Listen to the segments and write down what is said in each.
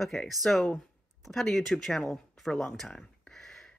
Okay, so I've had a YouTube channel for a long time,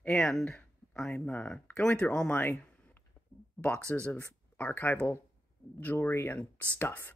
and I'm uh, going through all my boxes of archival jewelry and stuff,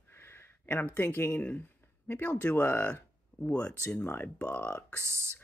and I'm thinking maybe I'll do a what's in my box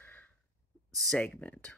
segment.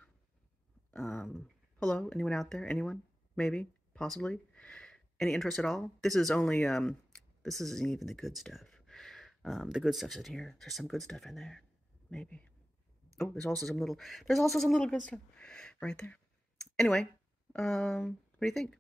Um, hello, anyone out there? Anyone? Maybe? Possibly? Any interest at all? This is only, um, this isn't even the good stuff. Um, the good stuff's in here. There's some good stuff in there maybe. Oh, there's also some little, there's also some little good stuff right there. Anyway, um, what do you think?